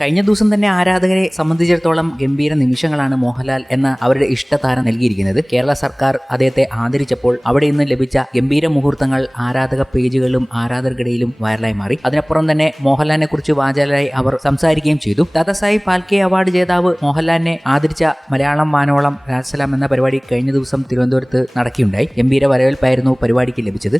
കഴിഞ്ഞ ദിവസം തന്നെ ആരാധകരെ സംബന്ധിച്ചിടത്തോളം ഗംഭീര നിമിഷങ്ങളാണ് മോഹൻലാൽ എന്ന അവരുടെ ഇഷ്ടതാരം നൽകിയിരിക്കുന്നത്. കേരള സർക്കാർ അദ്ദേഹത്തെ ആദരിച്ചപ്പോൾ അവിടെ നിന്ന് ലഭിച്ച ഗംഭീര മുഹൂർത്തങ്ങൾ ആരാധക പേജുകളിലും ആരാധകർക്കിടയിലും വൈറലായി മാറി. അതിനപ്പുറം തന്നെ മോഹൻലാലിനെ കുറിച്ച് വാചാലായി അവർ സംസാരിക്കുകയും ചെയ്തു. ദാദാസാഹിബ് പാൽക്കെ അവാർഡ് ജേതാവ് മോഹൻലാലിനെ ആദരിച്ച മലയാളം വാനോളം രാജസലാം എന്ന പരിപാടി കഴിഞ്ഞ ദിവസം തിരുവനന്തപുരത്ത് നടക്കുകയുണ്ടായി. ഗംഭീര വരവേൽപ്പായിരുന്നു പരിപാടിക്ക് ലഭിച്ചത്.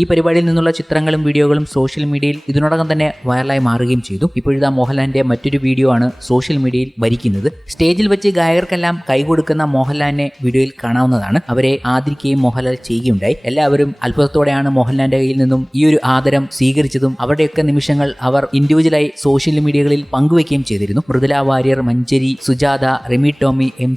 ഈ പരിപാടിയിൽ നിന്നുള്ള ചിത്രങ്ങളും വീഡിയോകളും സോഷ്യൽ മീഡിയയിൽ ഇതിനോടകം തന്നെ വൈറലായി മാറുകയും ചെയ്തു. ഇപ്പോഴിതാ മോഹൻലാലിന്റെ മറ്റൊരു വീഡിയോ ആണ് സോഷ്യൽ മീഡിയയിൽ ഭരിക്കുന്നത് സ്റ്റേജിൽ വെച്ച് ഗായകർക്കെല്ലാം കൈകൊടുക്കുന്ന മോഹൻലാലിനെ വീഡിയോയിൽ കാണാവുന്നതാണ്. അവരെ ആദരിക്കുകയും മോഹൻലാൽ ചെയ്യുകയുണ്ടായി. എല്ലാവരും അത്ഭുതത്തോടെയാണ് മോഹൻലാലിന്റെ കയ്യിൽ നിന്നും ഈ ഒരു ആദരം സ്വീകരിച്ചതും അവരുടെയൊക്കെ നിമിഷങ്ങൾ അവർ ഇൻഡിവിജ്വലായി സോഷ്യൽ മീഡിയകളിൽ പങ്കുവയ്ക്കുകയും ചെയ്തിരുന്നു. മൃദുല വാര്യർ മഞ്ചരി സുജാത റിമി ടോമി എം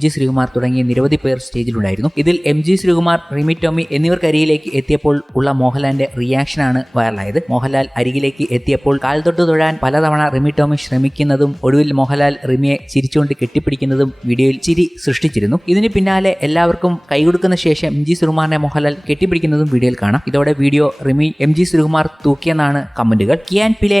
ജി ശ്രീകുമാർ തുടങ്ങിയ നിരവധി പേർ സ്റ്റേജിലുണ്ടായിരുന്നു. ഇതിൽ എം ജി ശ്രീകുമാർ റിമി ടോമി എന്നിവർ അരികിലേക്ക് എത്തിയപ്പോൾ ഉള്ള മോഹൻലാലിന്റെ റിയാക്ഷനാണ് വൈറലായത് മോഹൻലാൽ അരികിലേക്ക് എത്തിയപ്പോൾ കാൽ തൊട്ട് തൊഴാൻ പലതവണ റിമി ടോമി ശ്രമിക്കുന്നതും ഒടുവിൽ മോഹൻലാൽ റിമിയെ ചിരിച്ചുകൊണ്ട് കെട്ടിപ്പിടിക്കുന്നതും വീഡിയോയിൽ ചിരി സൃഷ്ടിച്ചിരുന്നു. ഇതിന് പിന്നാലെ എല്ലാവർക്കും കൈകൊടുക്കുന്ന ശേഷം എം ജി സുകുമാറിനെ മോഹൻലാൽ കെട്ടിപ്പിടിക്കുന്നതും വീഡിയോയിൽ കാണാം. ഇതോടെ video Rimi M G Sukumar തൂക്കിയെന്നാണ് കമന്റുകൾ. കിയാൻ പിലെ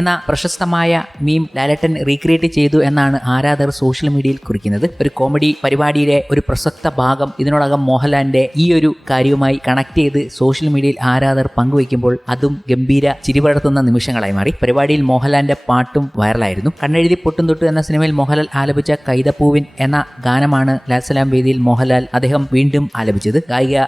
എന്ന പ്രശസ്തമായ മീം ലാലട്ടൻ റീക്രിയേറ്റ് ചെയ്തു എന്നാണ് ആരാധകർ സോഷ്യൽ മീഡിയയിൽ കുറിക്കുന്നത്. ഒരു കോമഡി പരിപാടിയിലെ ഒരു പ്രസക്ത ഭാഗം ഇതിനോടകം മോഹൻലാലിന്റെ ഈ ഒരു കാര്യവുമായി കണക്ട് ചെയ്ത് സോഷ്യൽ മീഡിയയിൽ ആരാധകർ പങ്കുവയ്ക്കുമ്പോൾ അതും ഗംഭീര ചിരിപടർത്തുന്ന നിമിഷങ്ങളായി മാറി. പരിപാടിയിൽ മോഹൻലാലിന്റെ പാട്ടും വൈറലായിരുന്നു കണ്ണെഴുതി തൊട്ടു എന്ന സിനിമയിൽ മോഹൻലാൽ ആലപിച്ച കൈതപ്പൂവിൻ എന്ന ഗാനമാണ് ലാൽസലാം വേദിയിൽ മോഹൻലാൽ അദ്ദേഹം വീണ്ടും ആലപിച്ചത്. ഗായിക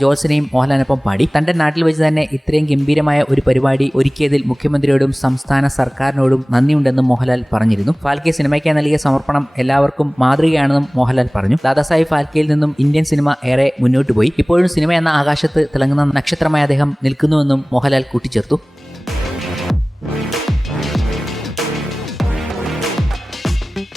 ജോത്സനയും മോഹൻലാലിനൊപ്പം പാടി. തന്റെ നാട്ടിൽ വെച്ച് തന്നെ ഇത്രയും ഗംഭീരമായ ഒരു പരിപാടി ഒരുക്കിയതിൽ മുഖ്യമന്ത്രിയോടും സംസ്ഥാന സർക്കാരിനോടും നന്ദിയുണ്ടെന്നും മോഹൻലാൽ പറഞ്ഞിരുന്നു. ഫാൽക്കെ സിനിമയ്ക്ക് നൽകിയ സമർപ്പണം എല്ലാവർക്കും മാതൃകയാണെന്നും മോഹൻലാൽ പറഞ്ഞു. ദാദാസാഹിബ് ഫാൽക്കെയിൽ നിന്നും ഇന്ത്യൻ സിനിമ ഏറെ മുന്നോട്ട് പോയി ഇപ്പോഴും സിനിമ എന്ന ആകാശത്ത് തിളങ്ങുന്ന നക്ഷത്രമായി അദ്ദേഹം നിൽക്കുന്നുവെന്നും മോഹൻലാൽ കൂട്ടിച്ചേർത്തു.